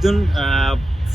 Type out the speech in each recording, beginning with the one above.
একজন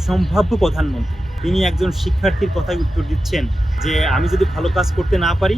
সম্ভাব্য প্রধানমন্ত্রী। তিনি একজন শিক্ষার্থীর কথায় উত্তর দিচ্ছেন যে, আমি যদি ভালো কাজ করতে না পারি,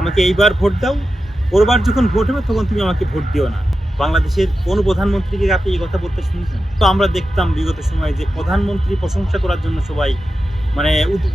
আমাকে এইবার ভোট দাও। পরবার যখন ভোট হবে, তখন তুমি আমাকে ভোট দিও না। বাংলাদেশের কোন প্রধানমন্ত্রীকে আপনি এই কথা বলতে শুনছেন? তো আমরা দেখতাম বিগত সময়ে যে, প্রধানমন্ত্রী প্রশংসা করার জন্য সবাই মানে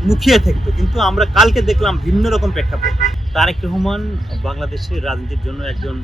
মুখিয়ে থাকতো। কিন্তু আমরা কালকে দেখলাম ভিন্ন রকম প্রেক্ষাপট। তারেক রহমান বাংলাদেশের রাজনীতির জন্য একজন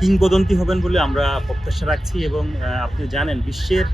কিংবদন্তি হবেন বলে আমরা প্রত্যাশা রাখছি এবং আপনি জানেন, বিশ্বের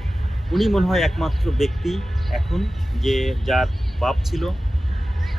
উনি মনে হয় একমাত্র ব্যক্তি এখন যে যার বাপ ছিল,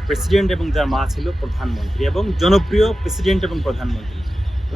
প্রেসিডেন্ট এবং যার মা ছিল প্রধানমন্ত্রী এবং জনপ্রিয় প্রেসিডেন্ট এবং প্রধানমন্ত্রী।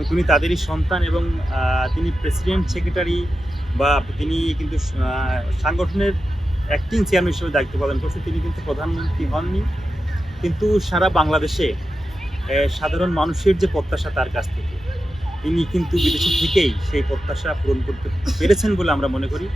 তিনি তাদেরই সন্তান এবং তিনি প্রেসিডেন্ট, সেক্রেটারি বা তিনি কিন্তু সাংগঠনের অ্যাক্টিং চেয়ারম্যান হিসেবে দায়িত্ব পালন করছে তিনি কিন্তু প্রধানমন্ত্রী হননি। কিন্তু সারা বাংলাদেশে সাধারণ মানুষের যে প্রত্যাশা তার কাছ থেকে। তিনি কিন্তু বিদেশে থেকেই সেই প্রত্যাশা পূরণ করতে পেরেছেন বলে আমরা মনে করি।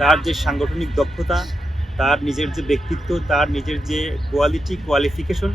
তার যে সাংগঠনিক দক্ষতা, তার নিজের যে ব্যক্তিত্ব, তার নিজের যে কোয়ালিটি কোয়ালিফিকেশন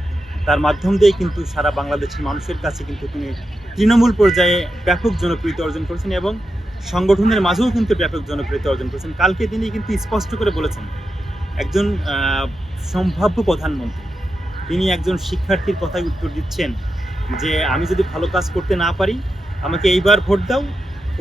তার মাধ্যম দিয়েই কিন্তু সারা বাংলাদেশের মানুষের কাছে কিন্তু তিনি তৃণমূল পর্যায়ে ব্যাপক জনপ্রিয়তা অর্জন করেছেন এবং সংগঠনের মাঝেও কিন্তু ব্যাপক জনপ্রিয়তা অর্জন করেছেন। কালকে তিনি কিন্তু স্পষ্ট করে বলেছেন, একজন সম্ভাব্য প্রধানমন্ত্রী, তিনি একজন শিক্ষার্থীর কথায় উত্তর দিচ্ছেন যে, আমি যদি ভালো কাজ করতে না পারি, আমাকে এইবার ভোট দাও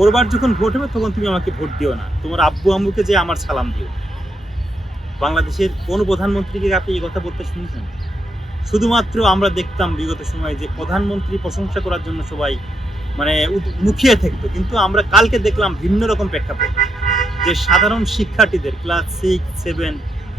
পরবার যখন ভোট হবে, তখন তুমি আমাকে ভোট দিও না। তোমার আব্বু আম্মুকে যে আমার সালাম দিও। বাংলাদেশের কোন প্রধানমন্ত্রীকে আপনি এই কথা বলতে শুনছেন? শুধুমাত্র আমরা দেখতাম বিগত সময়ে যে প্রধানমন্ত্রী প্রশংসা করার জন্য সবাই মানে মুখিয়ে থাকতো। কিন্তু আমরা কালকে দেখলাম ভিন্ন রকম প্রেক্ষাপট। যে সাধারণ শিক্ষার্থীদের class six seven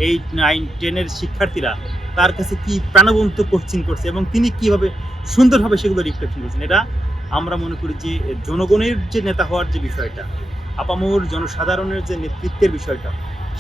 eight nine টেনের শিক্ষার্থীরা তার কাছে কি প্রাণবন্ত কোচিং করছে এবং তিনি কীভাবে সুন্দরভাবে সেগুলো রিফ্লেকশন করছেন? এটা আমরা মনে করি যে জনগণের যে নেতা হওয়ার যে বিষয়টা, আপামর জনসাধারণের যে নেতৃত্বের বিষয়টা,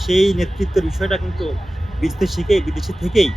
সেই নেতৃত্বের বিষয়টা কিন্তু বিদেশে শিখে বিদেশে থেকেই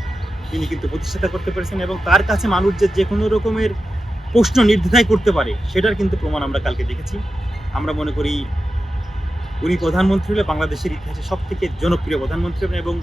তিনি কিন্তু প্রতিষ্ঠাতা করতে পেরেছেন এবং তার কাছে মানুষ যে যে কোনো রকমের প্রশ্ন নির্দ্বিধায় করতে পারে, সেটার কিন্তু প্রমাণ আমরা কালকে দেখেছি। আমরা মনে করি উনি প্রধানমন্ত্রী হলে বাংলাদেশের ইতিহাসে সব থেকে জনপ্রিয় প্রধানমন্ত্রী হবেন এবং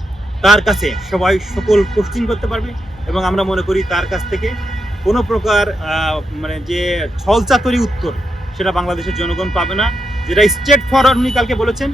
তার কাছে সবাই সকল কোশ্চিন করতে পারবে এবং আমরা মনে করি তার কাছ থেকে কোনো প্রকার মানে যে ছলচাতরি উত্তর সেটা বাংলাদেশের জনগণ পাবে না। যেটা স্টেট ফরওয়ার্ড উনি কালকে বলেছেন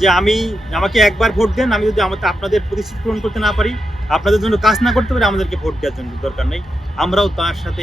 যে আমি, আমাকে একবার ভোট দেন, আমি যদি আমাদের আপনাদের প্রতিশ্রুতি পূরণ করতে না পারি, আপনাদের জন্য কাজ না করতে পারি, আমাদেরকে ভোট দেওয়ার জন্য দরকার নেই। আমরাও তার সাথে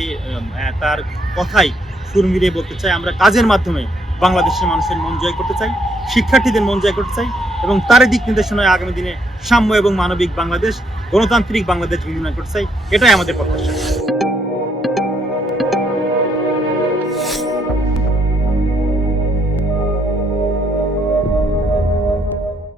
তার কথাই সুর মিলিয়ে বলতে চাই। আমরা কাজের মাধ্যমে বাংলাদেশের মানুষের মন জয় করতে চাই, শিক্ষার্থীদের মন জয় করতে চাই এবং তার দিক নির্দেশনায় আগামী দিনে সাম্য এবং মানবিক বাংলাদেশ, গণতান্ত্রিক বাংলাদেশ বিনিময় করতে চাই। এটাই আমাদের প্রত্যাশা।